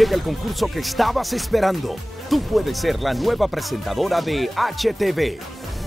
Llega el concurso que estabas esperando. Tú puedes ser la nueva presentadora de HTV.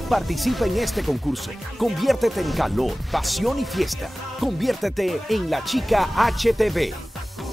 Participa en este concurso. Conviértete en calor, pasión y fiesta. Conviértete en la chica HTV.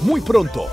Muy pronto.